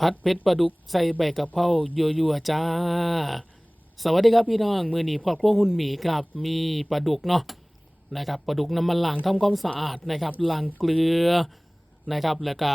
พัดเพชรปลาดุกใส่ใบกะเพรายัวๆจ้า สวัสดีครับพี่น้องมือนีพอดครัวหุ่นหมีครับมีปลาดุกเนาะนะครับปลาดุกน้ำมันล้างทำความสะอาดนะครับล้างเกลือนะครับ แล้วก็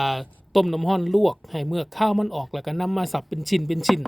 ต้มน้ำห้อนลวกให้เมื่อข้าวมันออกแล้วก็นำมาสับเป็นชิ้นเป็นชิ้น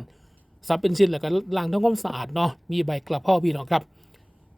สับเป็นชิ้นแล้วก็ล้างทำความสะอาดเนาะมีใบกระเพราพี่น้องครับ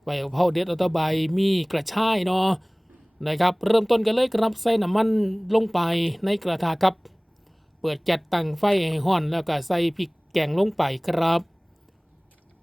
ใบกระเพราเด็ดเอาตะใบมีกระชายเนาะนะครับ เริ่มต้นกันเลยครับใส่น้ำมันลงไปในกระทะครับ ปิดแก๊สตั้งไฟให้ห้อนแล้วก็ใส่พริกแกงลงไปครับ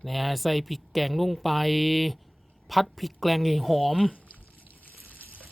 นะฮะใส่พริกแกงลงไป พัดพริกแกงให้หอม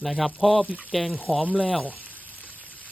นะครับพอพริกแกงหอมแล้ว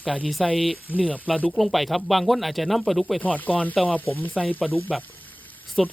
ก็ที่ใส่เนื้อปลาดุกลงไปครับบางคนอาจจะนำปลาดุกไปทอดก่อน แต่ว่าผมใส่ปลาดุกแบบ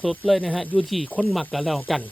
สดๆเลยนะฮะอยู่ที่คนหมักกันแล้วกัน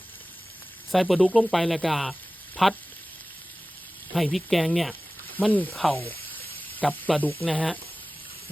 ใส่ปลาดุกลงไปแล้วก็พัดให้พริกแกงเนี่ยมันเข้ากับปลาดุกนะฮะ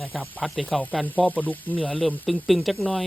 นะครับพัดให้เข้ากันพอปลาดุกเนื้อเริ่มตึงๆจักหน่อย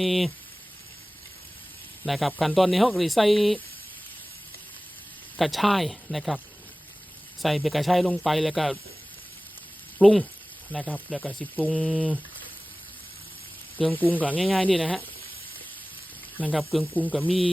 นะครับขั้นตอนนี้เขาก็ใส่กระชายนะครับ ใส่เบกระชายลงไปแล้วก็ปรุงนะครับแล้วก็สิปรุงเครื่องปรุงก็ง่ายๆนี่นะฮะนะครับเครื่องปรุงก็มี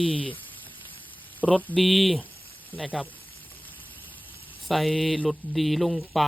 รสดีนะครับ ใส่รสดีลงไป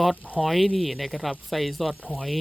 ซอสหอยนี่นะครับ ใส่ซอสหอย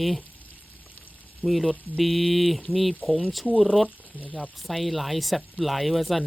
มีรสดี มีผงชูรสนะครับใส่หลายแซ่บหลายว่าสั่น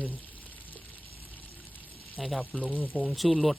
นะครับลงผงชูรส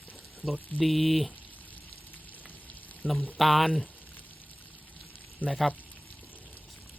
รสดีน้ำตาลนะครับ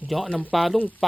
เหยาะน้ำปลาลงไป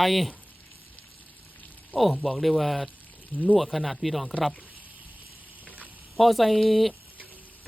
โอ้ บอกได้ว่านัวขนาดพี่น้องครับ พอใส่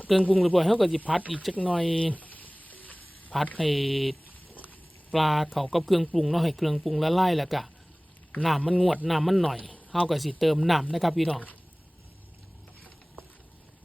เครื่องปรุงเรียบร้อยเขาก็จะพัดอีกจักหน่อยพัดให้ปลาเขากับเครื่องปรุงเนาะให้เครื่องปรุงละลายแล้วก็น้ำมันงวดน้ำมันหน่อยเขาก็สิเติมน้ำนะครับพี่น้อง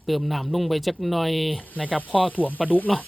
เติมน้ำลงไปจักหน่อยนะครับพ่อถ่วมปลาดุกเนาะ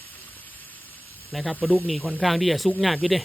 นะครับปลาดุกนี่ค่อนข้างที่จะสุกยากอยู่เด้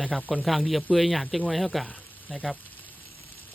นะครับค่อนข้างที่จะเปื่อยยากจังไว้เขากะนะครับ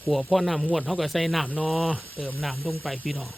ขัวพ่อน้ำงวดเขาก็ใส่น้ำเนาะเติมน้ำลงไปพี่น้อง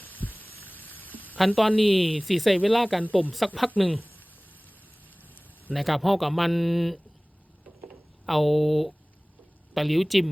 ขั้นตอนนี้สีใส่เวลาการต้มสักพักหนึ่งนะครับเ่ากับมันเอาตะหลิวจิ้ม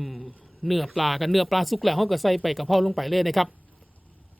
เนื้อปลากันเนื้อปลาสุกแล้วเขาก็ใส่ไปกับเผาลงไปเลยนะครับ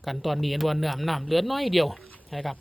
ขั้นตอนนี้อันวันเนื้อน้ำเหลือน้อยเดียวนะครับ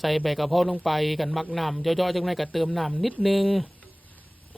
ใส่ใบกระเพราลงไปกันมักน้ำย่อๆจังไรก็เติมน้ำนิดนึง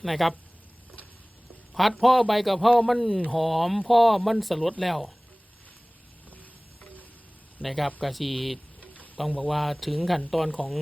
นะครับ พัดพ่อใบกระเพรามันหอมพ่อมันสลดแล้ว นะครับกะซีต้องบอกว่าถึงขั้นตอนของ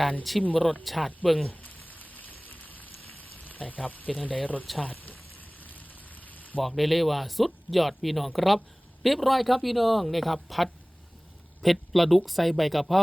การชิมรสชาติเบิงนะครับเป็นยังไงรสชาติ บอกได้เลยว่าสุดยอดพี่น้องครับ เรียบร้อยครับพี่น้องนะครับพัดเผ็ดปลาดุกใส่ใบกะเพรา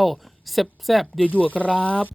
แซ่บๆยั่วๆครับ